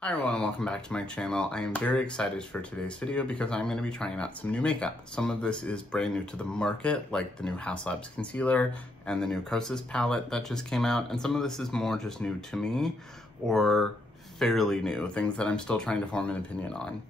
Hi everyone and welcome back to my channel. I am very excited for today's video because I'm going to be trying out some new makeup. Some of this is brand new to the market, like the new Haus Labs concealer and the new Kosas palette that just came out, and some of this is more just new to me or fairly new, things that I'm still trying to form an opinion on.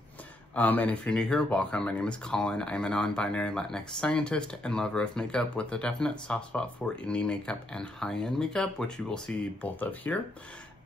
Um, and if you're new here, welcome. My name is Colin. I'm a non-binary Latinx scientist and lover of makeup with a definite soft spot for indie makeup and high-end makeup, which you will see both of here.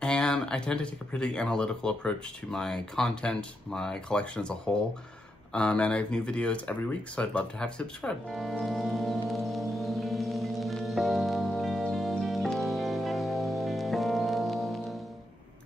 And I tend to take a pretty analytical approach to my content, my collection as a whole. Um, and I have new videos every week, so I'd love to have you subscribe.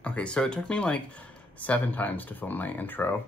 Okay, so it took me like seven times to film my intro.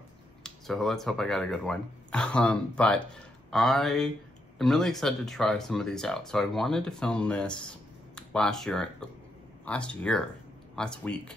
So let's hope I got a good one. Um, but I am really excited to try some of these out. So I wanted to film this last year, last year, last week.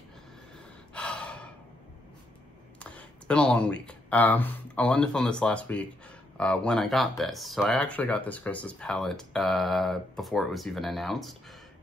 it's been a long week. Um, I wanted to film this last week uh, when I got this. So I actually got this Kosas palette uh, before it was even announced.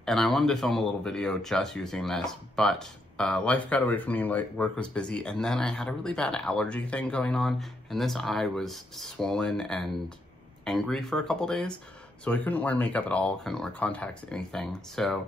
And I wanted to film a little video just using this, but uh, life got away from me, like work was busy, and then I had a really bad allergy thing going on, and this eye was swollen and angry for a couple days. So I couldn't wear makeup at all, couldn't wear contacts, anything. So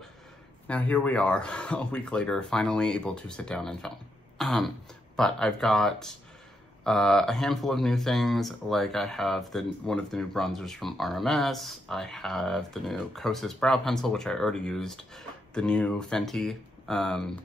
now here we are, a week later, finally able to sit down and film. Um, but I've got uh, a handful of new things, like I have the one of the new bronzers from RMS, I have the new Kosas brow pencil, which I already used, the new Fenty um,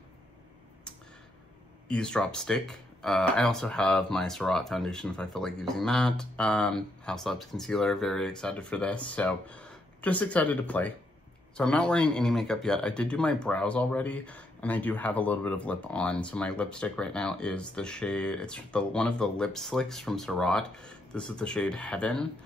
Eaze Drop stick. Uh, I also have my Surratt foundation if I feel like using that. Um, Haus Labs concealer, very excited for this. So just excited to play. So I'm not wearing any makeup yet. I did do my brows already, and I do have a little bit of lip on. So my lipstick right now is the shade, it's the one of the lip slicks from Surratt. This is the shade Heaven.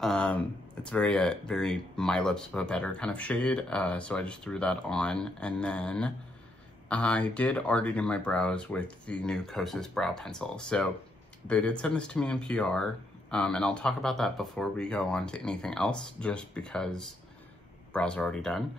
Um, it's very, uh, very My Lips But Better kind of shade. Uh, so I just threw that on. And then I did already do my brows with the new Kosas brow pencil. So they did send this to me in PR. Um, and I'll talk about that before we go on to anything else, just because brows are already done.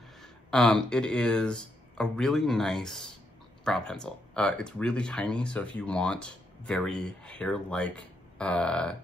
Um, it is a really nice brow pencil. Uh, it's really tiny, so if you want very hair-like uh,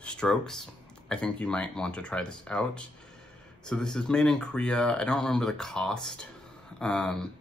strokes, I think you might want to try this out. So this is made in Korea. I don't remember the cost, um,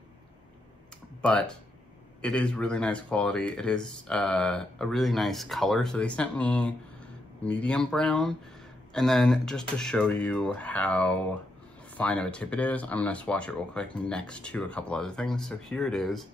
but it is really nice quality. It is uh, a really nice color. So they sent me medium brown. And then just to show you how fine of a tip it is, I'm gonna swatch it real quick next to a couple other things. So here it is.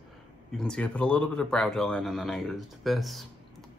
You can see I put a little bit of brow gel in and then I used this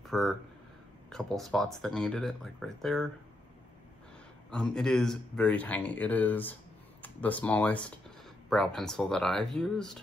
for a couple spots that needed it, like right there. Um, it is very tiny. It is the smallest brow pencil that I've used.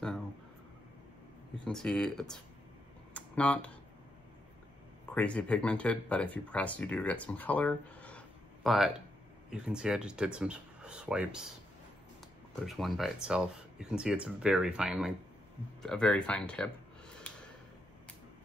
So you can see it's not crazy pigmented, but if you press, you do get some color. But you can see I just did some swipes. There's one by itself. You can see it's very fine, like a very fine tip.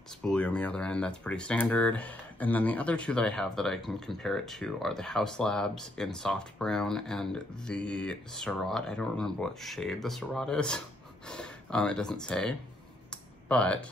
Spoolie on the other end, that's pretty standard. And then the other two that I have that I can compare it to are the Haus Labs in soft brown and the Surratt. I don't remember what shade the Surratt is. um, it doesn't say. But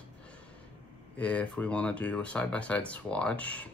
if we want to do a side-by-side -side swatch,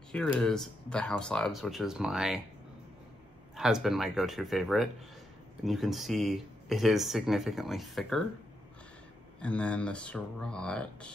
here is the Haus Labs, which is my has been my go-to favorite. And you can see it is significantly thicker. And then the Surratt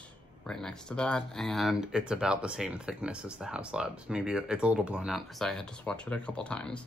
right next to that. And it's about the same thickness as the Haus Labs. Maybe it's a little blown out because I had to swatch it a couple times.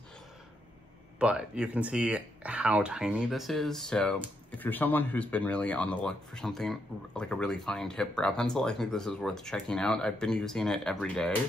But you can see how tiny this is. So if you're someone who's been really on the look for something like a really fine tip brow pencil, I think this is worth checking out. I've been using it every day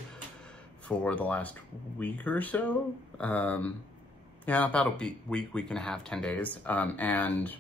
for the last week or so. Um, yeah, about a week, week and a half, 10 days, um, and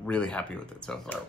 really happy with it so far.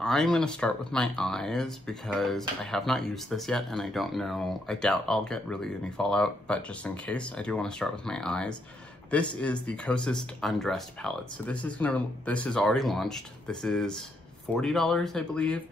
I'm gonna start with my eyes because I have not used this yet and I don't know, I doubt I'll get really any fallout, but just in case, I do wanna start with my eyes. This is the Kosas Undressed palette. So this is gonna, this is already launched. This is $40, I believe.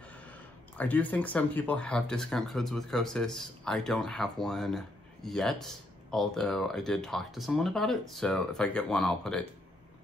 I do think some people have discount codes with Kosas. I don't have one yet although I did talk to someone about it. So if I get one, I'll put it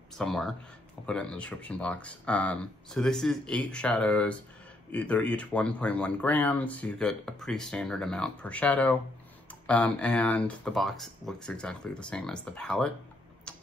somewhere. I'll put it in the description box. Um, so this is eight shadows, They're each 1.1 grams, so you get a pretty standard amount per shadow. Um, and the box looks exactly the same as the palette.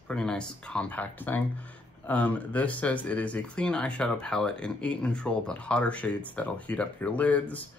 Pretty nice compact thing. Um, this says it is a clean eyeshadow palette in eight neutral but hotter shades that'll heat up your lids.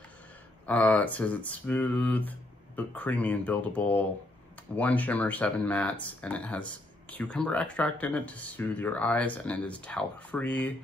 Uh, it says it's smooth, but creamy and buildable, one shimmer, seven mattes, and it has cucumber extract in it to soothe your eyes, and it is talc free.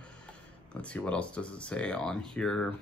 Let's see, what else does it say on here?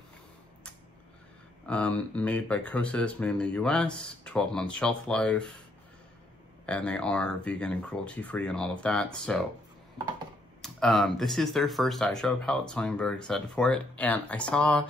Um, made by Kosas, made in the US, 12 month shelf life, and they are vegan and cruelty free and all of that. So um, this is their first eyeshadow palette, so I'm very excited for it. And I saw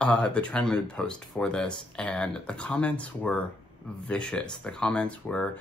uh, the Trend Mood post for this, and the comments were vicious. The comments were,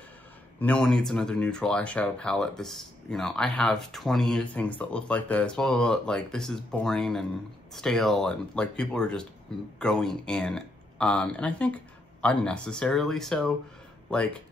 no one needs another neutral eyeshadow palette. This, you know, I have 20 things that look like this. Blah, blah, blah. Like, this is boring and stale, and like people were just going in. Um, and I think unnecessarily so. Like,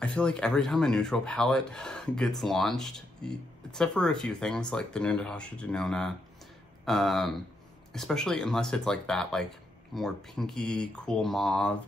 I feel like every time a neutral palette gets launched, except for a few things like the new Natasha Denona, um, especially unless it's like that, like more pinky, cool mauve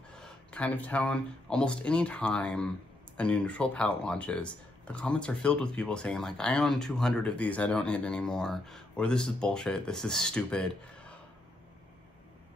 kind of tone, almost any time a new neutral palette launches, the comments are filled with people saying like, I own 200 of these, I don't need any more, or this is bullshit, this is stupid.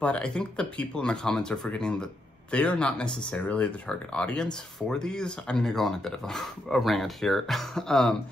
But I think the people in the comments are forgetting that they are not necessarily the target audience for these. I'm gonna go on a bit of a, a rant here. um,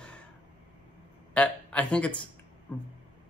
I think it's,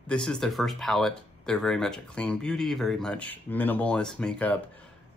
this is their first palette. They're very much a clean beauty, very much minimalist makeup,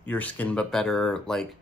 your skin but better. Like,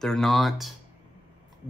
they're not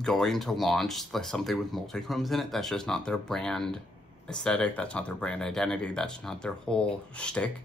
going to launch like something with multi-chromes in it. That's just not their brand aesthetic. That's not their brand identity. That's not their whole shtick.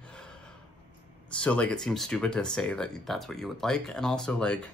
So like, it seems stupid to say that that's what you would like. And also like,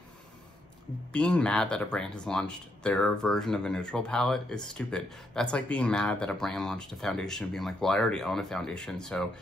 being mad that a brand has launched their version of a neutral palette is stupid. That's like being mad that a brand launched a foundation and being like, well, I already own a foundation, so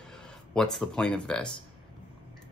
what's the point of this?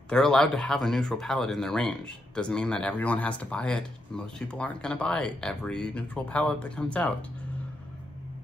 They're allowed to have a neutral palette in their range. Doesn't mean that everyone has to buy it. Most people aren't gonna buy every neutral palette that comes out.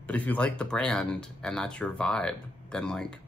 But if you like the brand and that's your vibe, then like,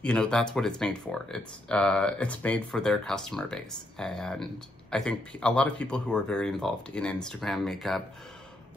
you know, that's what it's made for. It's, uh, it's made for their customer base. And I think a lot of people who are very involved in Instagram makeup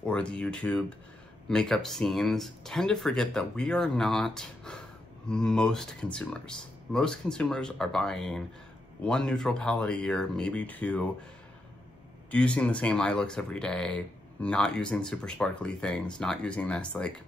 or the YouTube makeup scenes tend to forget that we are not most consumers. Most consumers are buying one neutral palette a year, maybe two, using the same eye looks every day, not using super sparkly things, not using this, like,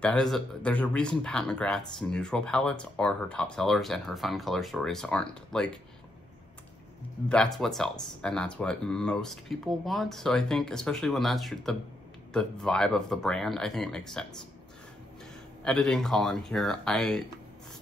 that is, a, there's a reason Pat McGrath's neutral palettes are her top sellers and her fun color stories aren't. Like, that's what sells and that's what most people want. So I think, especially when that's the, the vibe of the brand, I think it makes sense. Editing Colin here. I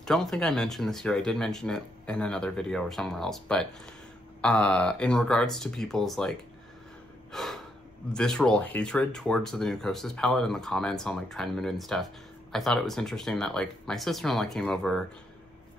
don't think I mentioned this here. I did mention it in another video or somewhere else, but uh, in regards to people's like visceral hatred towards the new Kosas palette and the comments on like Trend Mood and stuff, I thought it was interesting that like my sister-in-law came over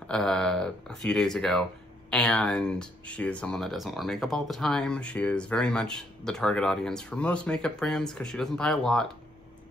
uh, a few days ago and she is someone that doesn't wear makeup all the time. She is very much the target audience for most makeup brands because she doesn't buy a lot.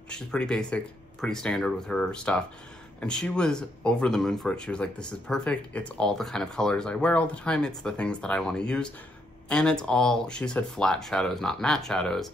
She's pretty basic, pretty standard with her stuff. And she was over the moon for it. She was like, this is perfect. It's all the kind of colors I wear all the time. It's the things that I want to use. And it's all, she said flat shadows, not matte shadows.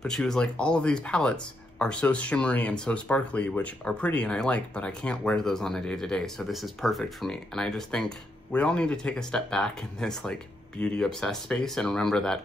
But she was like, all of these palettes are so shimmery and so sparkly, which are pretty and I like, but I can't wear those on a day to day. So this is perfect for me. And I just think we all need to take a step back in this like beauty obsessed space and remember that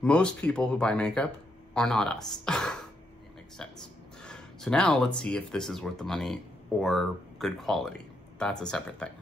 most people who buy makeup are not us. it makes sense. So now let's see if this is worth the money or good quality. That's a separate thing.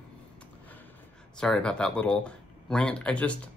Sorry about that little rant. I just,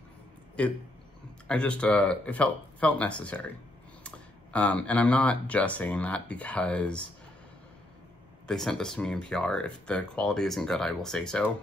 it, I just, uh, it felt, felt necessary. Um, and I'm not just saying that because they sent this to me in PR. If the quality isn't good, I will say so.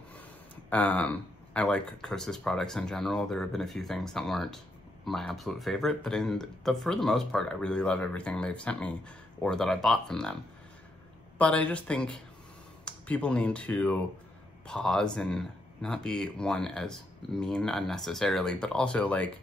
Um, I like Kosas products in general. There have been a few things that weren't my absolute favorite, but in the for the most part, I really love everything they've sent me or that I bought from them. But I just think people need to pause and not be one as mean unnecessarily, but also like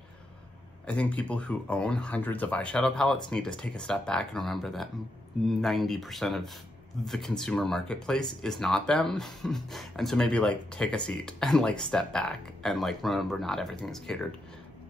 I think people who own hundreds of eyeshadow palettes need to take a step back and remember that 90% of the consumer marketplace is not them. and so maybe like take a seat and like step back and like remember not everything is catered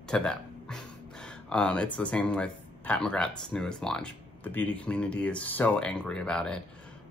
to them. um, it's the same with Pat McGrath's newest launch. The beauty community is so angry about it.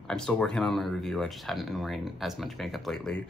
I'm still working on my review. I just haven't been wearing as much makeup lately.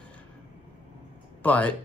But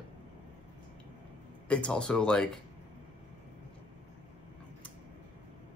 it's also like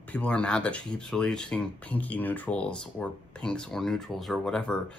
people are mad that she keeps releasing pinky neutrals or pinks or neutrals or whatever.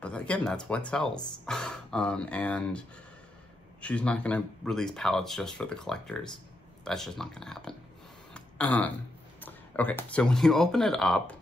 But again, that's what sells. um, and she's not gonna release palettes just for the collectors. That's just not gonna happen. Um, okay, so when you open it up,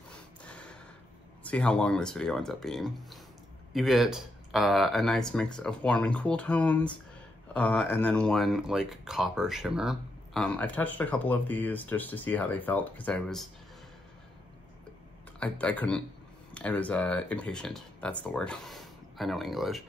see how long this video ends up being. You get uh, a nice mix of warm and cool tones, uh, and then one like copper shimmer. Um, I've touched a couple of these just to see how they felt because I was, I, I couldn't, I was uh, impatient. That's the word. I know English.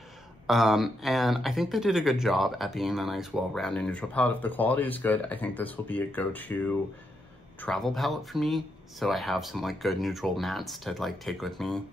Um, and I think they did a good job at being a nice, well-rounded neutral palette. If the quality is good, I think this will be a go-to travel palette for me. So I have some like good neutral mattes to like take with me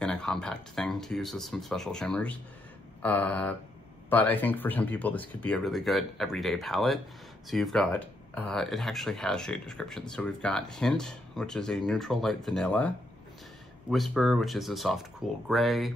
in a compact thing to use with some special shimmers. Uh, but I think for some people, this could be a really good everyday palette. So you've got, uh, it actually has shade descriptions. So we've got Hint, which is a neutral light vanilla. Whisper, which is a soft cool gray.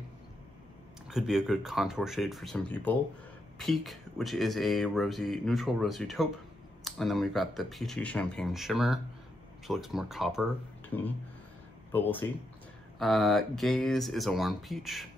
Could be a good contour shade for some people. Peak, which is a rosy, neutral rosy taupe. And then we've got the Peachy Champagne Shimmer, which looks more copper to me, but we'll see. Uh, Gaze is a warm peach.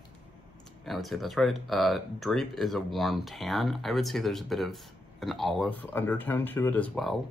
I would say that's right. Uh, Drape is a warm tan. I would say there's a bit of an olive undertone to it as well.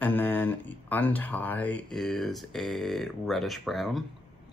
And then Untie is a reddish brown.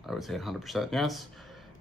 I would say 100% yes.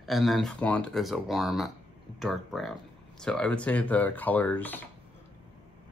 And then Flaunt is a warm dark brown. So I would say the colors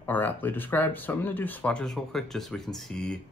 are aptly described. So I'm gonna do swatches real quick just so we can see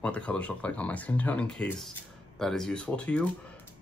what the colors look like on my skin tone in case that is useful to you.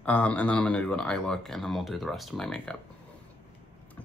Um, and then I'm gonna do an eye look and then we'll do the rest of my makeup.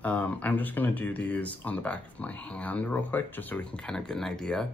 Um, I'm just gonna do these on the back of my hand real quick, just so we can kind of get an idea.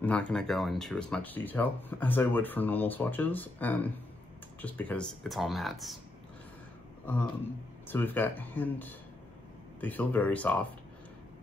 I'm not gonna go into as much detail as I would for normal swatches, um, just because it's all mattes. Um, so we've got Hint, they feel very soft.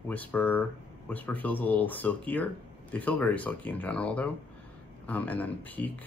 Whisper, Whisper feels a little silkier. They feel very silky in general though. Um, and then Peak,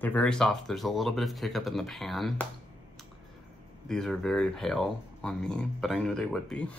they're very soft. There's a little bit of kick up in the pan, these are very pale on me, but I knew they would be.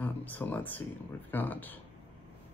Um, so let's see, we've got,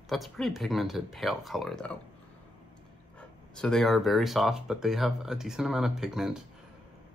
that's a pretty pigmented pale color though. So they are very soft, but they have a decent amount of pigment.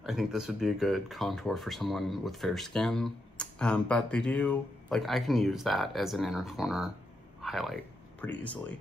I think this would be a good contour for someone with fair skin. Um, but they do, like I can use that as an inner corner highlight pretty easily.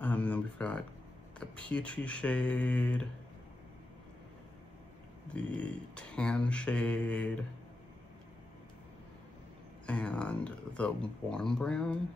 Um, then we've got the peachy shade the tan shade and the warm brown.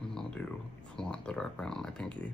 And I'll do flaunt the dark brown on my pinky.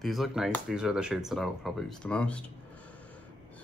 These look nice. These are the shades that I will probably use the most.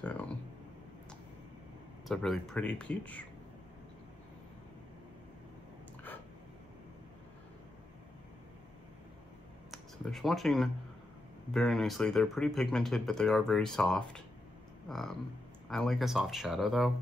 So it's a really pretty peach. So they're swatching very nicely. They're pretty pigmented, but they are very soft. Um, I like a soft shadow though.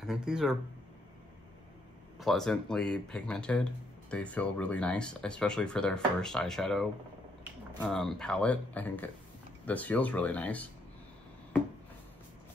I think these are pleasantly pigmented. They feel really nice, especially for their first eyeshadow um, palette. I think it, this feels really nice.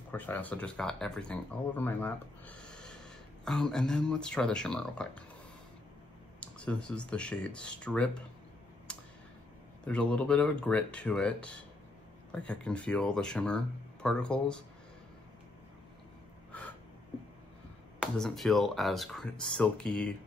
Course, I also just got everything all over my lap. Um, and then let's try the shimmer real quick. So this is the shade Strip. There's a little bit of a grit to it. Like I can feel the shimmer particles. It doesn't feel as silky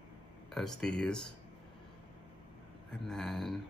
as these. And then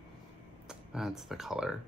that's the color.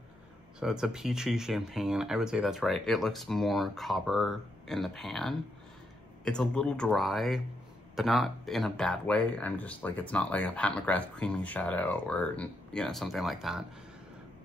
So it's a peachy champagne. I would say that's right. It looks more copper in the pan. It's a little dry, but not in a bad way. I'm just like, it's not like a Pat McGrath creamy shadow or, you know, something like that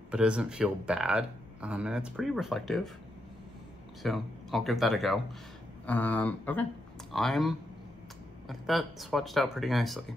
but it doesn't feel bad. Um, and it's pretty reflective. So I'll give that a go. Um, okay, I'm, I think that swatched out pretty nicely.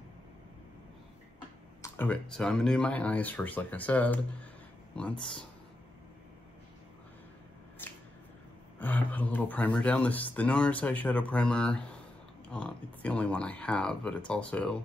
Okay, so I'm gonna do my eyes first, like I said. let's uh, put a little primer down. This is the NARS eyeshadow primer. Uh, it's the only one I have, but it's also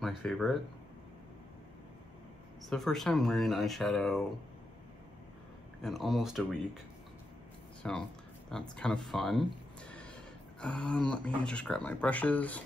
my favorite. It's the first time wearing eyeshadow in almost a week. So that's kind of fun. Um, let me just grab my brushes.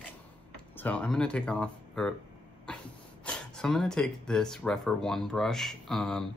So I'm gonna take off, or so I'm gonna take this Rephr 1 brush, um,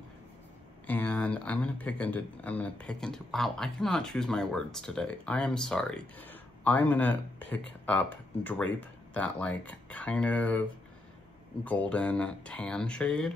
and I'm gonna pick into, I'm gonna pick into, wow, I cannot choose my words today. I am sorry. I'm gonna pick up Drape, that like kind of golden tan shade.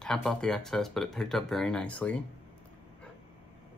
Tapped off the excess, but it picked up very nicely.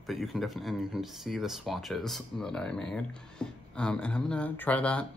But you can definitely, and you can see the swatches that I made. Um, and I'm gonna try that.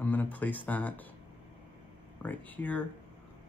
I'm gonna place that right here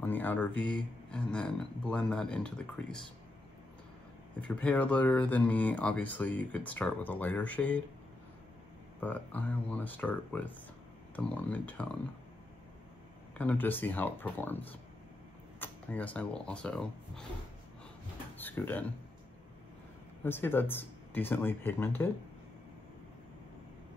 on the outer V and then blend that into the crease. If you're paler than me, obviously you could start with a lighter shade, but I wanna start with the more mid-tone. Kind of just see how it performs. I guess I will also scoot in. Let's see that's decently pigmented.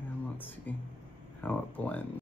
And let's see how it blends.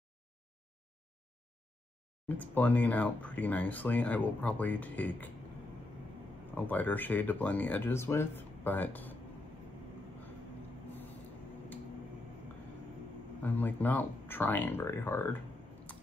It's blending out pretty nicely. I will probably take a lighter shade to blend the edges with, but I'm like not trying very hard.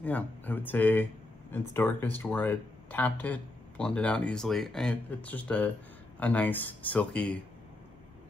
Yeah, I would say it's darkest where I tapped it, blended out easily, it's just a, a nice silky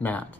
matte.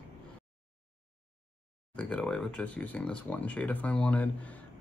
They get away with just using this one shade if I wanted.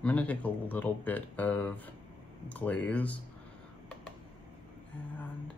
I'm gonna take a little bit of Gaze and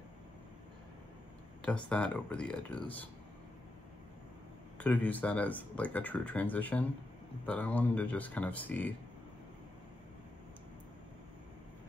dust that over the edges. Could have used that as like a true transition, but I wanted to just kind of see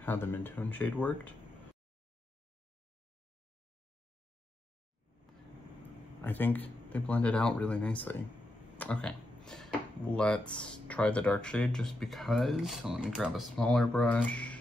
how the mid-tone shade worked. I think they blended out really nicely. Okay, let's try the dark shade just because. So let me grab a smaller brush.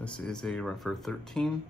This is a Rephr 13.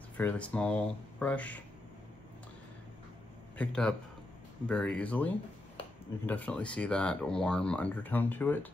It's a fairly small brush. Picked up very easily. You can definitely see that warm undertone to it.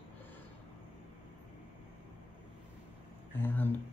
And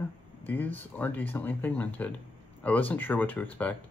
yeah, these are decently pigmented. I wasn't sure what to expect.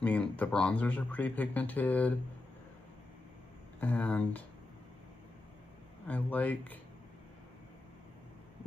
I mean, the bronzers are pretty pigmented and I like,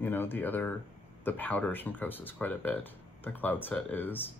you know, the other, the powders from Kosas quite a bit. The Cloud Set is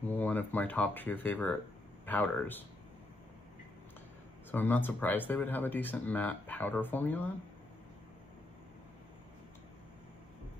one of my top two favorite powders. So I'm not surprised they would have a decent matte powder formula,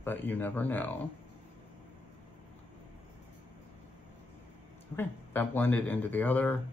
but you never know. Okay, that blended into the other,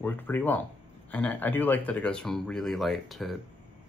worked pretty well. And I, I do like that it goes from really light to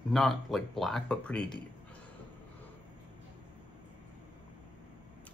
not like black, but pretty deep.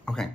Okay,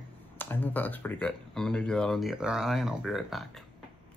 I think that looks pretty good. I'm gonna do that on the other eye and I'll be right back.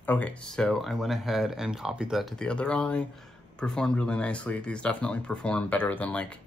Okay, so I went ahead and copied that to the other eye, performed really nicely. These definitely perform better than like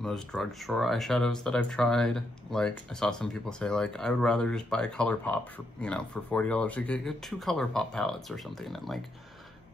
most drugstore eyeshadows that I've tried. Like I saw some people say like, I would rather just buy a ColourPop for, you know, for $40 to get, get two ColourPop palettes or something. And like,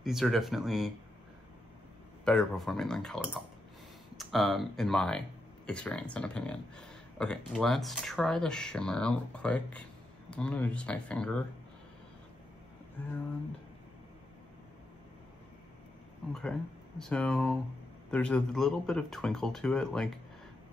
these are definitely better performing than ColourPop, um, in my experience and opinion. Okay, let's try the shimmer real quick. I'm gonna use my finger. And, okay, so there's a little bit of twinkle to it. Like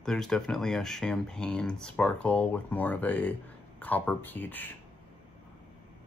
there's definitely a champagne sparkle with more of a copper peach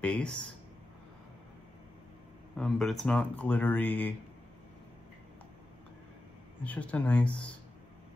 base. Um, but it's not glittery. It's just a nice,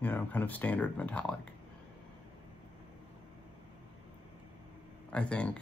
you know, kind of standard metallic. I think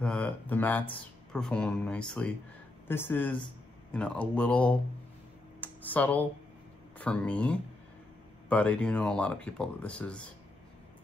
the the mattes perform nicely. This is you know, a little subtle for me, but I do know a lot of people that this is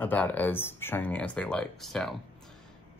about as shiny as they like. So,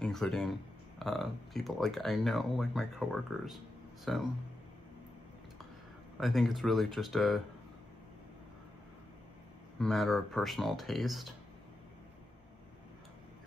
including uh, people like I know, like my coworkers. So, I think it's really just a, matter of personal taste.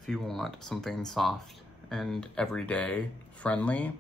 If you want something soft and everyday friendly,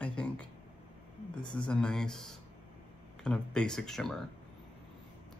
I think this is a nice kind of basic shimmer.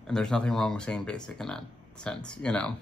And there's nothing wrong with saying basic in that sense, you know.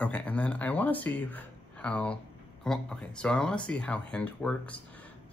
Okay, and then I wanna see how, okay, so I wanna see how hint works.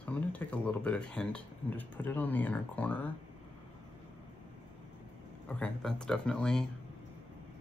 So I'm gonna take a little bit of hint and just put it on the inner corner. Okay, that's definitely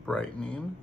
brightening.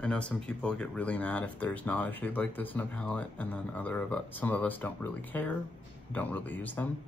I know some people get really mad if there's not a shade like this in a palette, and then other of us, some of us don't really care, don't really use them.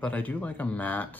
But I do like a matte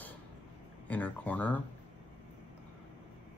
inner corner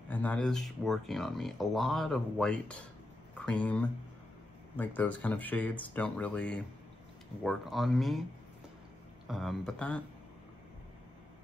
and that is working on me. A lot of white cream, like those kind of shades don't really work on me, um, but that,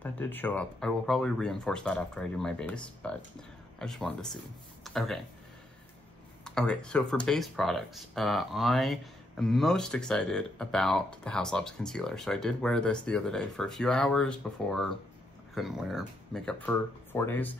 that did show up. I will probably reinforce that after I do my base, but I just wanted to see. Okay. Okay, so for base products, uh, I am most excited about the Haus Labs concealer. So I did wear this the other day for a few hours before I couldn't wear makeup for four days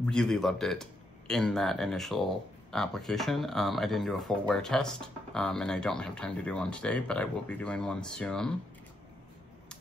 really loved it in that initial application. Um, I didn't do a full wear test um, and I don't have time to do one today, but I will be doing one soon.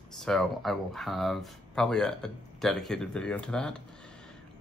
So I will have probably a, a dedicated video to that.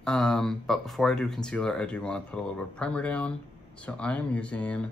Um, but before I do concealer, I do want to put a little bit of primer down. So I am using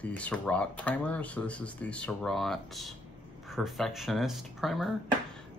the Surratt primer. So this is the Surratt Perfectionist primer.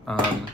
Um,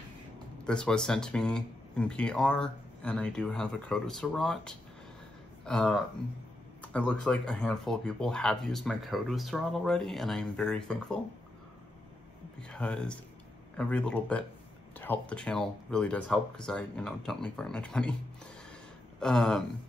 this was sent to me in PR and I do have a code of Surratt. Um, it looks like a handful of people have used my code with Surratt already, and I am very thankful because every little bit to help the channel really does help because I, you know, don't make very much money. Um,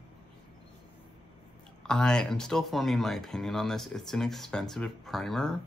I am still forming my opinion on this. It's an expensive primer,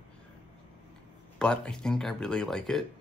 but I think I really like it.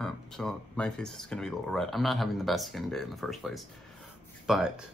Um, so my face is gonna be a little red. I'm not having the best skin day in the first place, but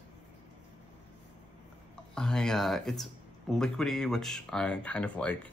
I, uh, it's liquidy, which I kind of like.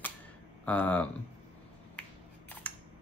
Um,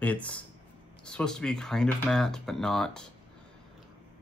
it's supposed to be kind of matte, but not,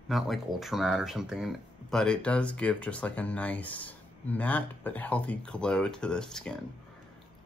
not like ultra matte or something, but it does give just like a nice matte but healthy glow to the skin.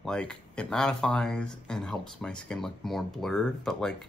Like it mattifies and helps my skin look more blurred, but like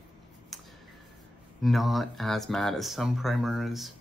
not as matte as some primers,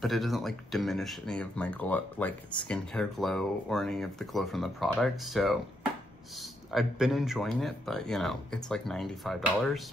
but it doesn't like diminish any of my glow, like skincare glow or any of the glow from the product. So I've been enjoying it, but you know, it's like $95.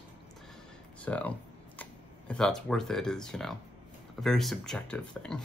So if that's worth it is, you know, a very subjective thing,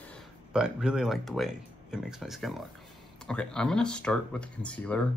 but really like the way it makes my skin look. Okay, I'm gonna start with the concealer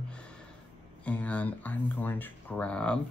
and I'm going to grab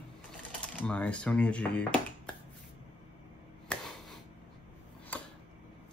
my Sonia G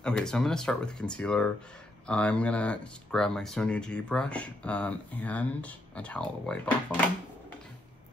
Okay, so I'm gonna start with concealer. I'm gonna grab my Sonia G brush um, and a towel to wipe off on.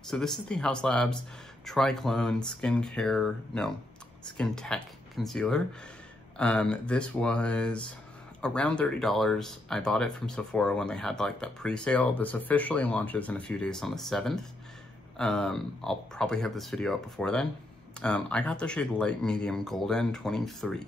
So this is the Haus Labs Triclone Skincare, no, Skin Tech Concealer. Um, this was around $30. I bought it from Sephora when they had like that pre-sale. This officially launches in a few days on the 7th. Um, I'll probably have this video up before then. Um, I got the shade Light Medium Golden 23.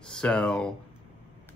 So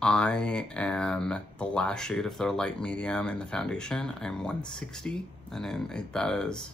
I am the last shade of their light medium in the foundation. I'm 160 and then that is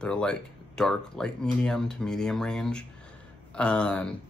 their like dark light medium to medium range. Um,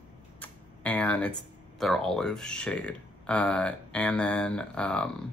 and it's their olive shade. Uh, and then um,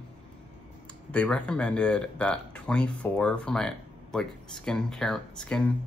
they recommended that 24 for my like skin care, skin,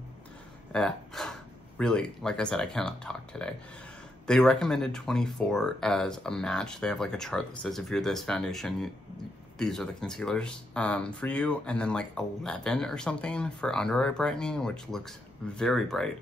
eh, really, like I said, I cannot talk today. They recommended 24 as a match. They have like a chart that says if you're this foundation, these are the concealers um, for you. And then like 11 or something for under eye brightening, which looks very bright.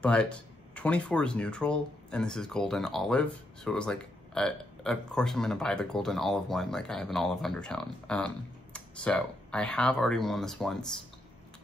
But 24 is neutral and this is golden olive. So it was like, uh, of course I'm gonna buy the golden olive one. Like I have an olive undertone. Um, so I have already worn this once,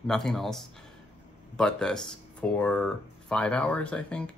nothing else but this for five hours, I think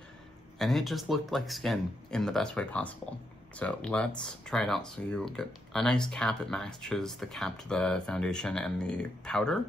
and it just looked like skin in the best way possible. So let's try it out. So you get a nice cap. It matches the cap to the foundation and the powder.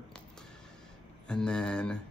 And then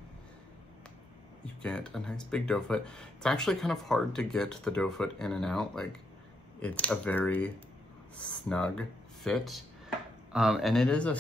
you get a nice big doe foot. It's actually kind of hard to get the doe foot in and out. Like it's a very snug fit. Um, and it is a,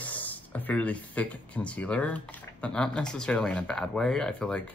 a fairly thick concealer, but not necessarily in a bad way. I feel like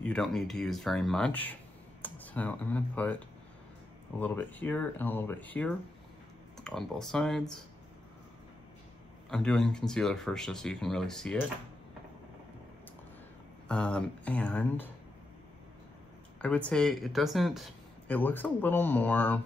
you don't need to use very much. So I'm gonna put a little bit here and a little bit here on both sides. I'm doing concealer first just so you can really see it. Um, and I would say it doesn't, it looks a little more,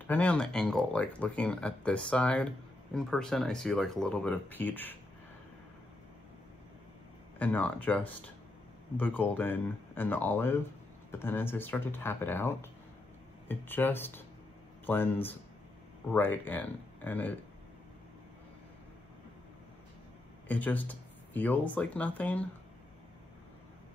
depending on the angle, like looking at this side in person, I see like a little bit of peach and not just the golden and the olive. But then as I start to tap it out, it just blends right in and it it just feels like nothing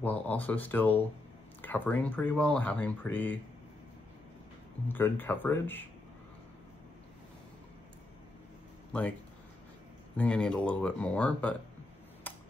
while also still covering pretty well, having pretty good coverage. Like, I think I need a little bit more, but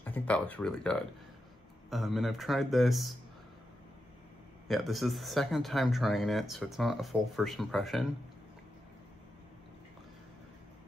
I think that looks really good. Um, and I've tried this yeah, this is the second time trying it, so it's not a full first impression.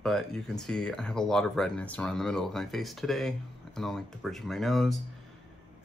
But you can see I have a lot of redness around the middle of my face today and on like the bridge of my nose.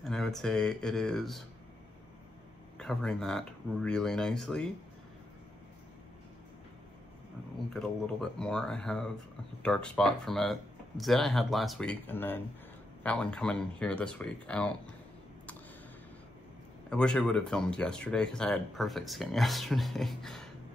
And I would say it is covering that really nicely. We'll get a little bit more. I have a dark spot from a zit I had last week and then that one coming here this week. I don't I wish I would have filmed yesterday because I had perfect skin yesterday.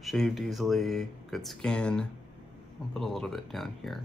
Shaved easily, good skin. I'll put a little bit down here.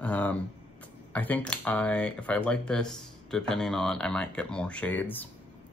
Um, I think I, if I like this, depending on, I might get more shades.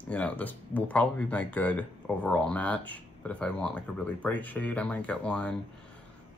You know, this will probably be my good overall match, but if I want like a really bright shade, I might get one.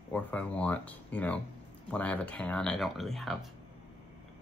Or if I want, you know, when I have a tan, I don't really have,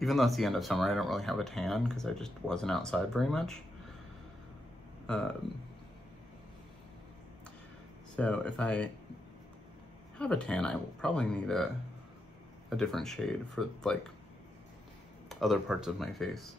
even though it's the end of summer, I don't really have a tan because I just wasn't outside very much. Um, so if I have a tan, I will probably need a, a different shade for like other parts of my face.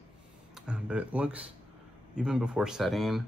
Um, but it looks, even before setting,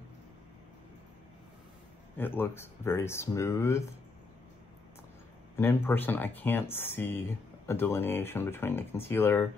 it looks very smooth. And in person, I can't see a delineation between the concealer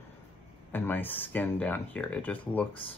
and my skin down here. It just looks,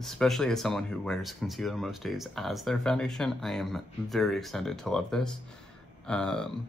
especially as someone who wears concealer most days as their foundation, I am very excited to love this. Um,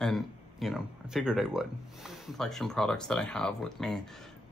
and, you know, I figured I would. Complexion products that I have with me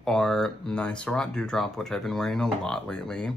are my Surratt Dewdrop, which I've been wearing a lot lately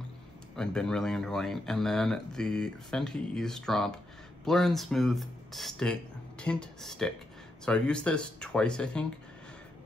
and been really enjoying. And then the Fenty Eaze Drop Blur and Smooth stick, Tint Stick. So I've used this twice, I think,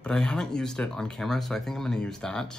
but I haven't used it on camera, so I think I'm gonna use that.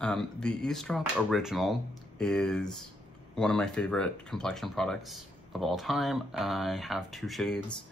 Um, the Eaze Drop Original is one of my favorite complexion products of all time. I have two shades.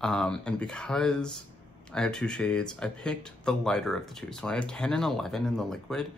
Um, and because I have two shades, I picked the lighter of the two. So I have 10 and 11 in the liquid,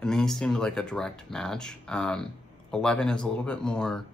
and these seemed like a direct match. Um, 11 is a little bit more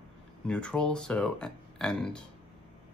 neutral, so, and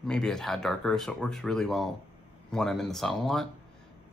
maybe a tad darker, so it works really well when I'm in the sun a lot,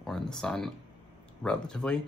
or in the sun relatively.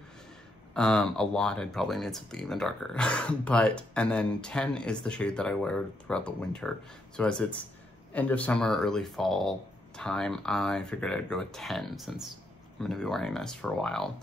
Um, a lot, I'd probably need something even darker. but, and then 10 is the shade that I wear throughout the winter. So as it's end of summer, early fall time, I figured I'd go with 10 since I'm gonna be wearing this for a while.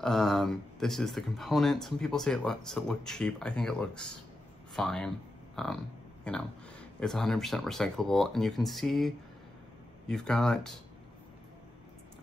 Um, this is the component. Some people say it looks it look cheap. I think it looks fine. Um, you know, it's 100% recyclable and you can see you've got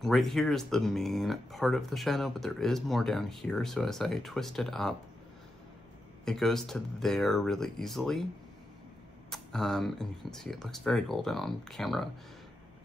Right here is the main part of the shadow, but there is more down here. So as I twist it up, it goes to there really easily. Um, and you can see it looks very golden on camera.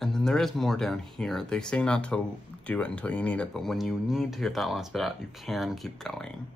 And then there is more down here. They say not to do it until you need it, but when you need to get that last bit out, you can keep going.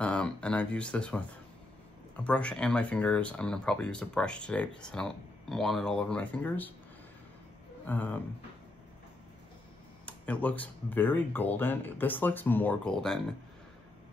Um, and I've used this with a brush and my fingers. I'm gonna probably use a brush today because I don't want it all over my fingers. Um, it looks very golden. This looks more golden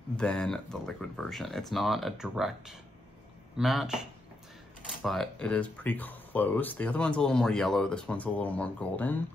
than the liquid version. It's not a direct match. but it is pretty close. The other one's a little more yellow. This one's a little more golden.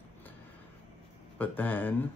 But then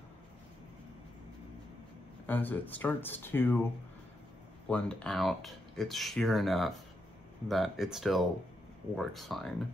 as it starts to blend out, it's sheer enough that it still works fine.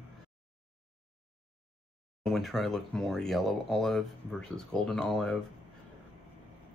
Winter I look more yellow olive versus golden olive.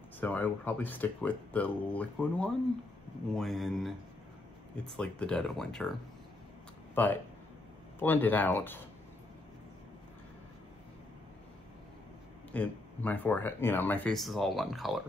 So I will probably stick with the liquid one when it's like the dead of winter. But blend it out. It, my forehead, you know, my face is all one color.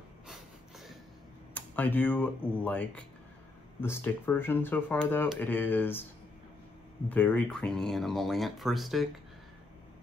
I do like the stick version so far though. It is very creamy and emollient for a stick.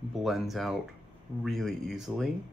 Blends out really easily.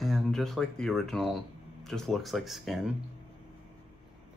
And just like the original, just looks like skin.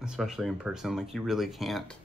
Especially in person, like you really can't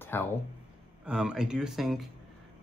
tell. Um, I do think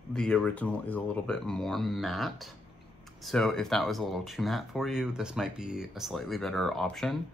the original is a little bit more matte. So if that was a little too matte for you, this might be a slightly better option.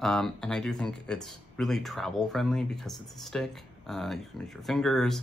Um, and I do think it's really travel friendly because it's a stick. Uh, you can use your fingers.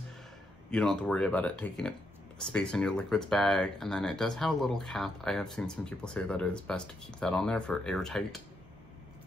You don't have to worry about it taking up space in your liquids bag. And then it does have a little cap. I have seen some people say that it is best to keep that on there for airtight,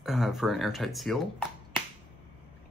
uh, for an airtight seal.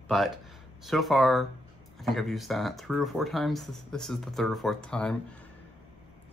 But so far, I think I've used that three or four times. This, this is the third or fourth time.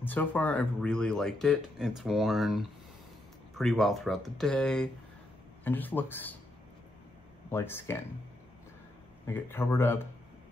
And so far, I've really liked it. It's worn pretty well throughout the day and just looks like skin. I get covered up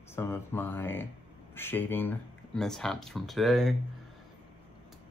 some of my shaving mishaps from today.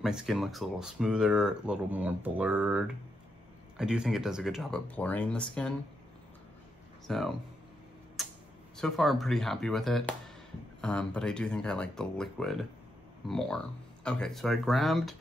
My skin looks a little smoother, a little more blurred. I do think it does a good job of blurring the skin. So, so far I'm pretty happy with it, um, but I do think I like the liquid more. Okay, so I grabbed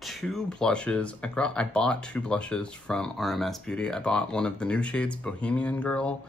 two blushes. I, I bought two blushes from RMS Beauty. I bought one of the new shades, Bohemian Girl,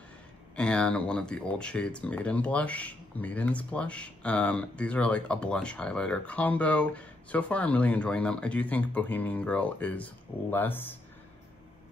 and one of the old shades, Maiden Blush, Maiden's Blush. Um, these are like a blush highlighter combo. So far, I'm really enjoying them. I do think Bohemian Girl is less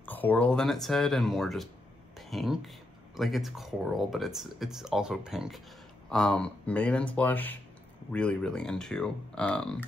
coral than it said and more just pink. Like it's coral, but it's it's also pink. Um, Maiden's Blush, really, really into. Um,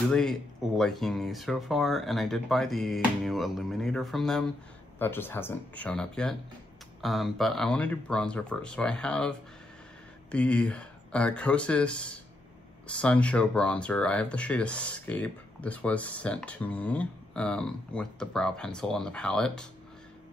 really liking these so far, and I did buy the new illuminator from them. That just hasn't shown up yet. Um, but I want to do bronzer first. So I have the uh, Kosas Sun Show bronzer. I have the shade Escape. This was sent to me um, with the brow pencil and the palette.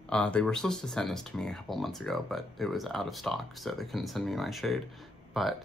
Uh, they were supposed to send this to me a couple months ago, but it was out of stock, so they couldn't send me my shade. But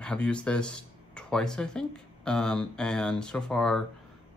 have used this twice, I think um, and so far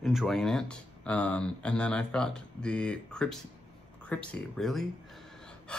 enjoying it. Um, and then I've got the Cripsy, Cripsy, really?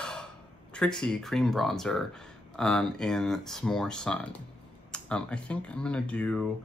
Trixie Cream Bronzer um, in S'more Sun. Um, I think I'm gonna do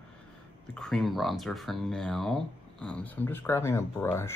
the cream bronzer for now. Um, so I'm just grabbing a brush.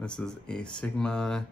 This is a Sigma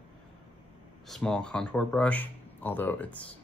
small contour brush, although it's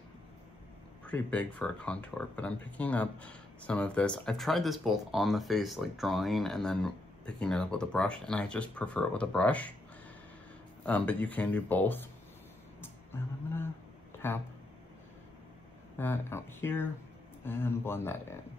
pretty big for a contour, but I'm picking up some of this. I've tried this both on the face, like drawing and then picking it up with a brush, and I just prefer it with a brush. Um, but you can do both. And I'm gonna tap that out here and blend that in.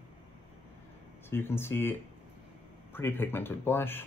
So you can see pretty pigmented blush.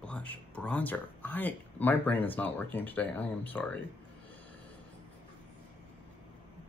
Blush, bronzer. I, my brain is not working today, I am sorry.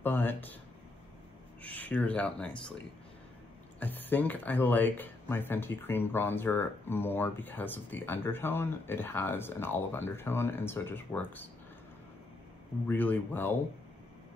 But shears out nicely. I think I like my Fenty Cream Bronzer more because of the undertone. It has an olive undertone and so it just works really well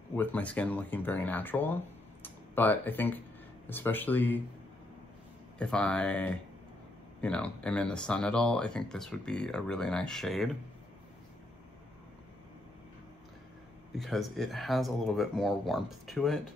with my skin looking very natural. But I think especially if I, you know, am in the sun at all, I think this would be a really nice shade. Because it has a little bit more warmth to it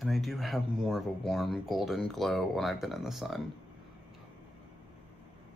and I do have more of a warm golden glow when I've been in the sun.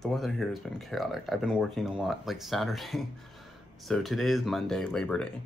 The weather here has been chaotic. I've been working a lot, like Saturday. So today is Monday, Labor Day.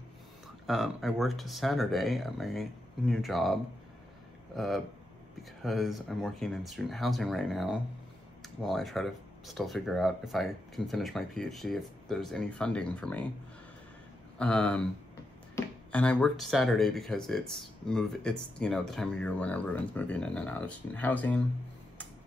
Um, I worked Saturday at my new job uh, because I'm working in student housing right now while I try to still figure out if I can finish my PhD, if there's any funding for me. Um, and I worked Saturday because it's move. It's you know the time of year when everyone's moving in and out of student housing,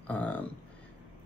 um,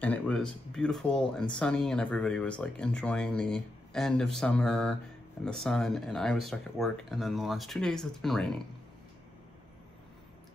and it was beautiful and sunny, and everybody was like enjoying the end of summer and the sun, and I was stuck at work. And then the last two days, it's been raining,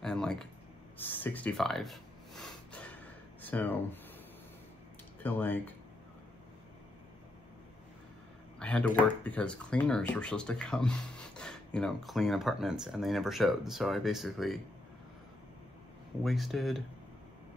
and like 65. So I feel like I had to work because cleaners were supposed to come, you know, clean apartments and they never showed. So I basically wasted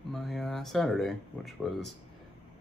my uh, Saturday, which was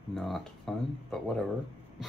not fun, but whatever.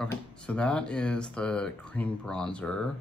okay, so that is the cream bronzer.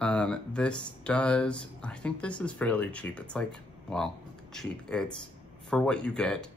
Um, this does, I think this is fairly cheap. It's like, well, cheap. It's for what you get.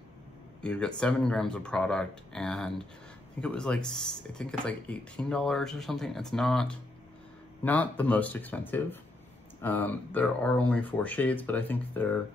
You get seven grams of product and I think it was like, I think it's like $18 or something. It's not, not the most expensive. Um, there are only four shades, but I think they're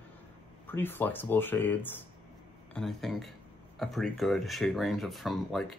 pretty flexible shades. And I think a pretty good shade range of from like,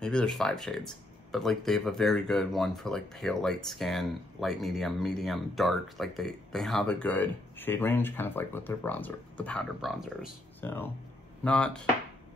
maybe there's five shades but like they have a very good one for like pale light skin, light medium, medium, dark. Like they, they have a good shade range, kind of like with their bronzer, the powder bronzers. So not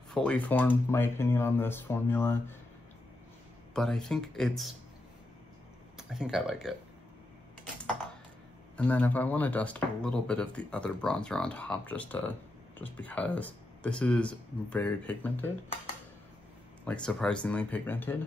fully formed my opinion on this formula, but I think it's, I think I like it. And then if I want to dust a little bit of the other bronzer on top just to, just because this is very pigmented, like surprisingly pigmented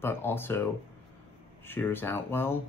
but also shears out well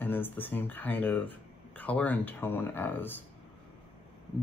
and is the same kind of color and tone as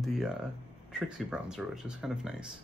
the uh, Trixie bronzer, which is kind of nice.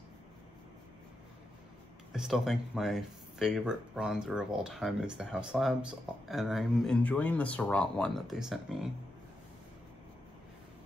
I still think my favorite bronzer of all time is the Haus Labs, and I'm enjoying the Surratt one that they sent me.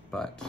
But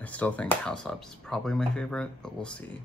I still think Haus Labs is probably my favorite, but we'll see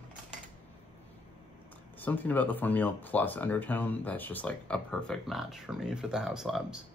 something about the Formula Plus undertone that's just like a perfect match for me for the Haus Labs.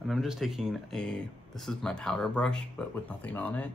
And I'm just taking a, this is my powder brush, but with nothing on it,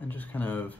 and just kind of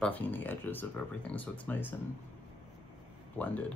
buffing the edges of everything so it's nice and blended.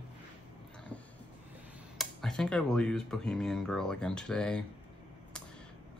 I think I will use Bohemian Girl again today.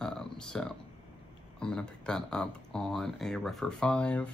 Um, so I'm gonna pick that up on a Rephr 5.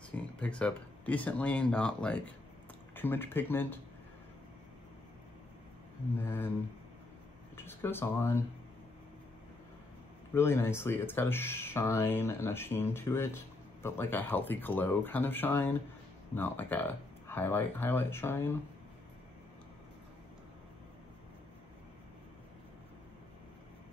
See, it picks up decently, not like too much pigment. And then it just goes on really nicely. It's got a shine and a sheen to it, but like a healthy glow kind of shine, not like a highlight, highlight shine.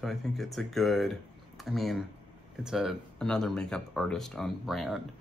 So I think it's a good, I mean, it's a another makeup artist on brand.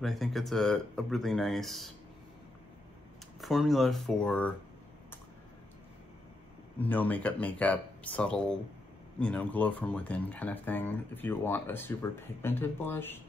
But I think it's a, a really nice formula for no makeup makeup, subtle, you know, glow from within kind of thing. If you want a super pigmented blush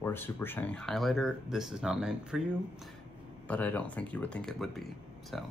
or a super shiny highlighter, this is not meant for you, but I don't think you would think it would be, so.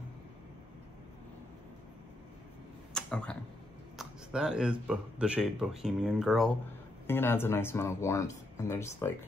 Okay, that is the shade Bohemian Girl. I think it adds a nice amount of warmth and there's like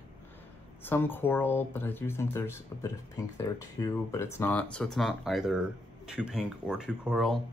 some coral, but I do think there's a bit of pink there too, but it's not, so it's not either too pink or too coral.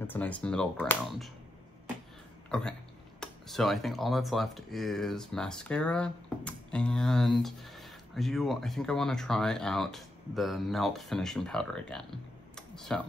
It's a nice middle ground. Okay, so I think all that's left is mascara, and I do, I think I wanna try out the Melt Finishing Powder again. So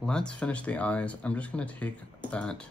let's finish the eyes. I'm just gonna take that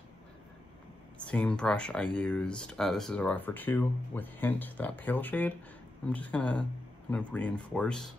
same brush I used, uh, this is a Rephr 2 with Hint, that pale shade, I'm just gonna kind of reinforce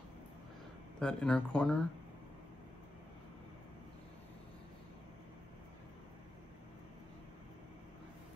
that inner corner.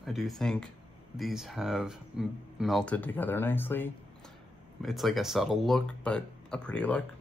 I do think these have melted together nicely. It's like a subtle look, but a pretty look,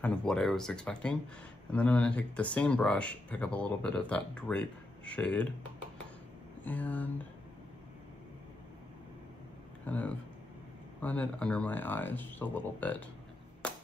kind of what I was expecting. And then I'm gonna take the same brush, pick up a little bit of that drape shade, and kind of run it under my eyes just a little bit.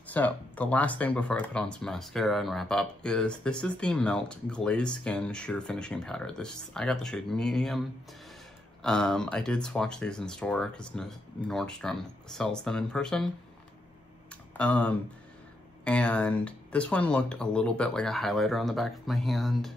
So the last thing before I put on some mascara and wrap up is this is the Melt Glaze Skin Sheer Finishing Powder. This I got the shade medium. Um, I did swatch these in store because Nordstrom sells them in person. Um, and this one looked a little bit like a highlighter on the back of my hand,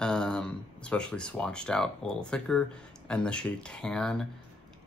um, especially swatched out a little thicker. And the shade tan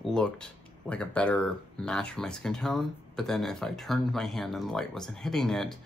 looked like a better match for my skin tone. But then if I turned my hand and the light wasn't hitting it,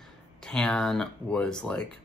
tan was like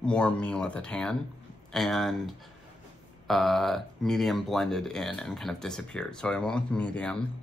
more me with a tan. And uh, medium blended in and kind of disappeared. So I went with medium.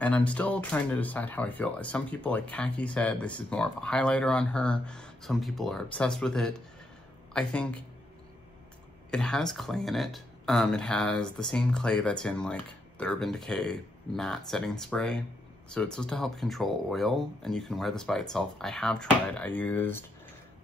And I'm still trying to decide how I feel. Some people, like Khaki said, this is more of a highlighter on her. Some people are obsessed with it. I think it has clay in it. Um, it has the same clay that's in like the Urban Decay matte setting spray. So it's supposed to help control oil and you can wear this by itself. I have tried, I used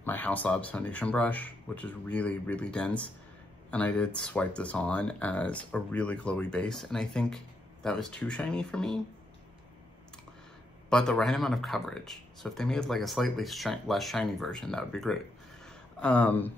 my Haus Labs foundation brush, which is really, really dense and I did swipe this on as a really glowy base, and I think that was too shiny for me, but the right amount of coverage. So if they made like a slightly less shiny version, that would be great. Um,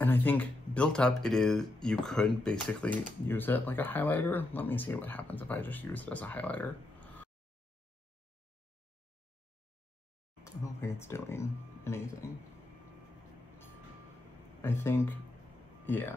and I think built up, it is, you could basically use it like a highlighter. Let me see what happens if I just use it as a highlighter. I don't think it's doing anything. I think, yeah,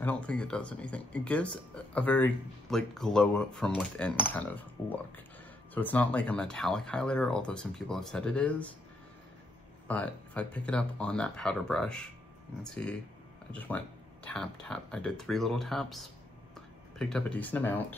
I don't think it does anything. It gives a very like glow from within kind of look. So it's not like a metallic highlighter, although some people have said it is. But if I pick it up on that powder brush, you can see I just went tap, tap. I did three little taps, picked up a decent amount,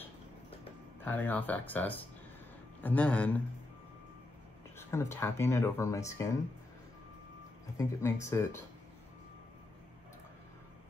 patting off excess, and then just kind of tapping it over my skin. I think it makes it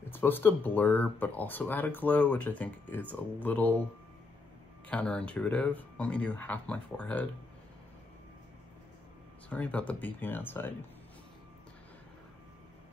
it's supposed to blur, but also add a glow, which I think is a little counterintuitive. Let me do half my forehead. Sorry about the beeping outside.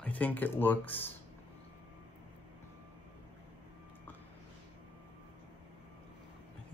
I think it looks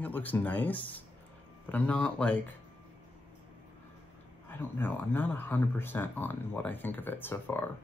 think it looks nice, but I'm not like I don't know. I'm not 100% on what I think of it so far.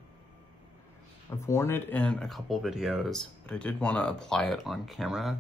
I've worn it in a couple videos, but I did want to apply it on camera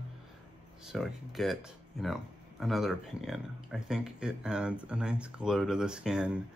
so I could get, you know, another opinion. I think it adds a nice glow to the skin.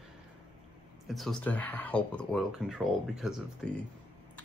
It's supposed to help with oil control because of the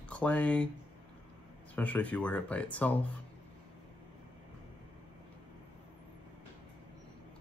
clay, especially if you wear it by itself.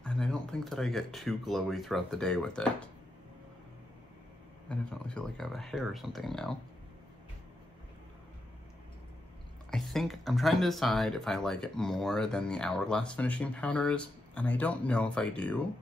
And I don't think that I get too glowy throughout the day with it. I definitely feel like I have a hair or something now. I think I'm trying to decide if I like it more than the Hourglass finishing powders, and I don't know if I do.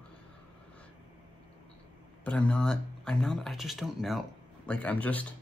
But I'm not, I'm not, I just don't know. Like, I'm just,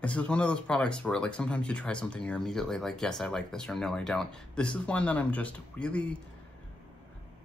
this is one of those products where, like, sometimes you try something, you're immediately like, yes, I like this, or no, I don't. This is one that I'm just really,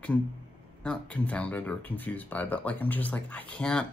con not confounded or confused by, but, like, I'm just like, I can't,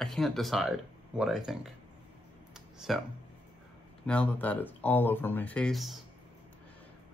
I can't decide what I think. So, now that that is all over my face,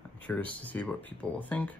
I'm curious to see what people will think.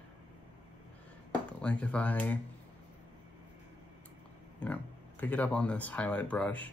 But like if I, you know, pick it up on this highlight brush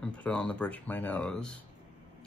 and put it on the bridge of my nose,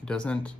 it doesn't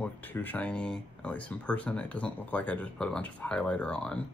look too shiny, at least in person. It doesn't look like I just put a bunch of highlighter on.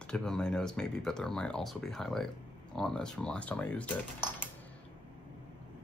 The tip of my nose maybe, but there might also be highlight on this from last time I used it.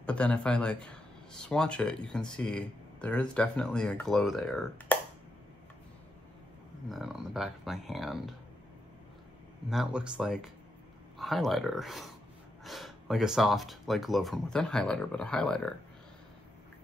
But then if I like swatch it, you can see there is definitely a glow there. And then on the back of my hand, and that looks like highlighter. like a soft, like glow from within highlighter, but a highlighter.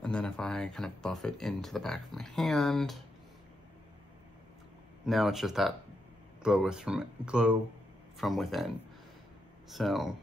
And then if I kind of buff it into the back of my hand, now it's just that glow with from glow from within. So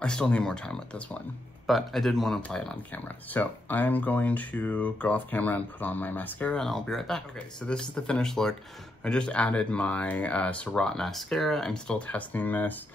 I still need more time with this one, but I did want to apply it on camera. So I'm going to go off camera and put on my mascara and I'll be right back. Okay, so this is the finished look. I just added my uh, Surratt mascara. I'm still testing this.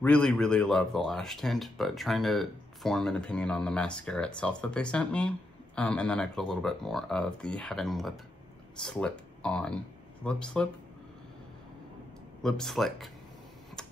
Really, really love the lash tint, but trying to form an opinion on the mascara itself that they sent me. Um, and then I put a little bit more of the Heaven Lip Slip on. Lip Slip? Lip Slick.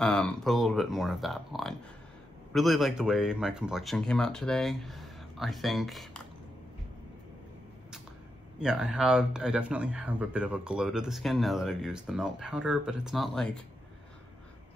Um, put a little bit more of that on. really like the way my complexion came out today. I think, yeah, I have, I definitely have a bit of a glow to the skin now that I've used the melt powder, but it's not like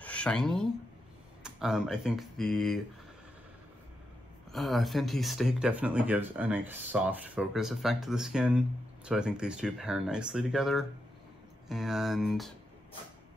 shiny. Um, I think the uh, Fenty Stick definitely gives a nice soft focus effect to the skin. So I think these two pair nicely together. And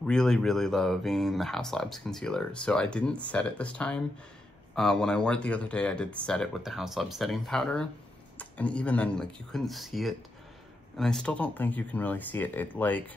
really, really loving the Haus Labs concealer. So I didn't set it this time. Uh, when I wore it the other day, I did set it with the Haus Labs setting powder. And even then, like, you couldn't see it. And I still don't think you can really see it. It, like,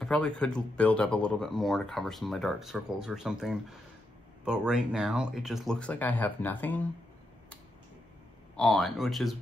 I probably could build up a little bit more to cover some of my dark circles or something. But right now, it just looks like I have nothing on, which is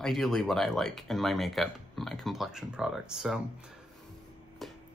ideally what I like in my makeup, my complexion products. So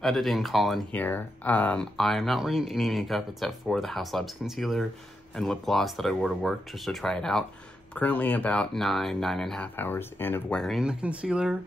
editing Colin here. Um, I'm not wearing any makeup except for the Haus Labs concealer and lip gloss that I wore to work just to try it out. I'm currently about nine, nine and a half hours in of wearing the concealer.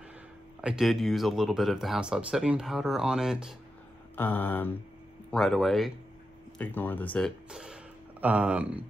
I did use a little bit of the Haus Labs setting powder on it um, right away. Ignore the zit. Um,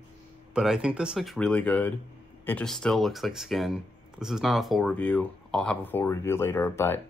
but I think this looks really good. It just still looks like skin. This is not a full review. I'll have a full review later, but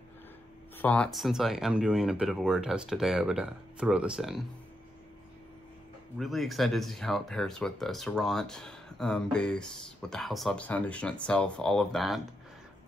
thought since I am doing a bit of a word test today, I would uh, throw this in. Really excited to see how it pairs with the Surratt um, base, with the Haus Labs foundation itself, all of that.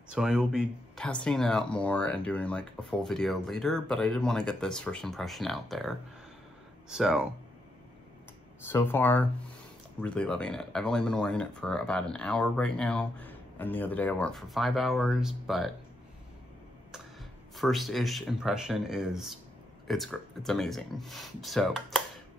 So I will be testing it out more and doing like a full video later, but I did want to get this first impression out there. So, so far, really loving it. I've only been wearing it for about an hour right now, and the other day I wore it for five hours, but first-ish impression is it's it's amazing. So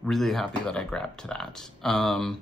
really happy that I grabbed to that. Um,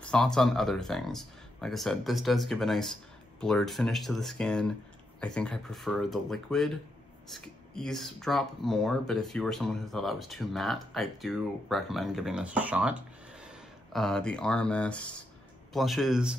thoughts on other things. Like I said, this does give a nice blurred finish to the skin. I think I prefer the liquid Eaze Drop more, but if you were someone who thought that was too matte, I do recommend giving this a shot. Uh, the RMS blushes,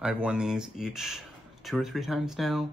I've worn these each two or three times now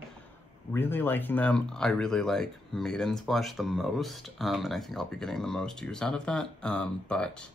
really liking them. I really like Maiden's Blush the most, um, and I think I'll be getting the most use out of that, um, but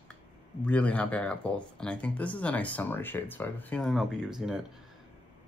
really happy I got both. And I think this is a nice summery shade, so I have a feeling I'll be using it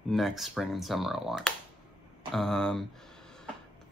next spring and summer a lot. Um,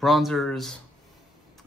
bronzers,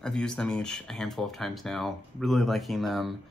I've used them each a handful of times now, really liking them.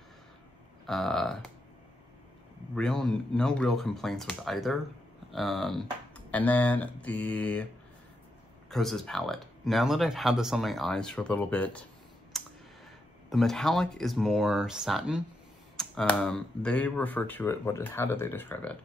Uh, real, no real complaints with either. Um, and then the Kosas palette. Now that I've had this on my eyes for a little bit, the metallic is more satin. Um, they refer to it, what? how do they describe it?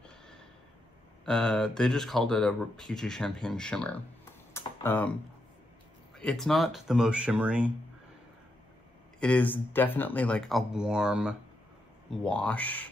Uh, they just called it a peachy champagne shimmer. Um, it's not the most shimmery. It is definitely like a warm wash,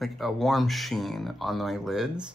like a warm sheen on my lids.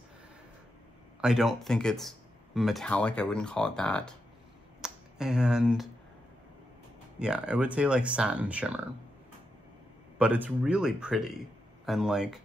I don't think it's metallic, I wouldn't call it that. And yeah, I would say like satin shimmer. But it's really pretty. And like,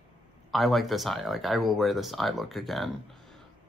I like this eye. Like I will wear this eye look again.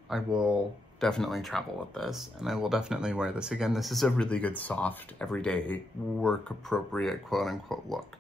I will definitely travel with this and I will definitely wear this again. This is a really good soft, everyday, work appropriate quote unquote look.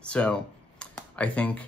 So I think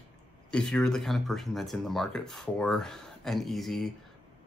if you're the kind of person that's in the market for an easy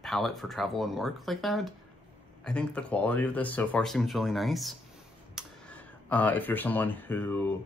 palette for travel and work like that, I think the quality of this so far seems really nice. Uh, if you're someone who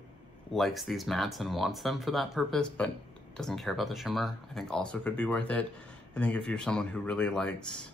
likes these mattes and wants them for that purpose, but doesn't care about the shimmer, I think also could be worth it. I think if you're someone who really likes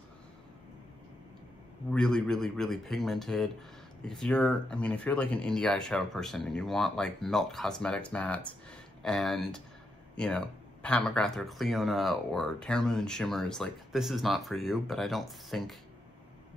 really, really, really pigmented, if you're, I mean, if you're like an indie eyeshadow person and you want like Melt Cosmetics mattes and, you know, Pat McGrath or Clionadh or Terra Moon Shimmers, like this is not for you, but I don't think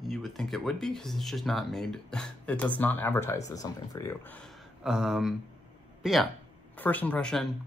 you would think it would be because it's just not made, it does not advertise as something for you. Um, but yeah, first impression,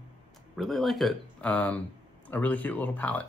really like it. Um, a really cute little palette.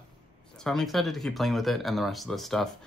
So I'm excited to keep playing with it and the rest of the stuff.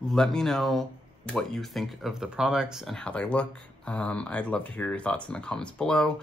Let me know what you think of the products and how they look. Um, I'd love to hear your thoughts in the comments below.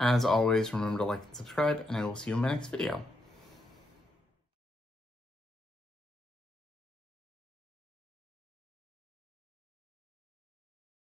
As always, remember to like and subscribe, and I will see you in my next video.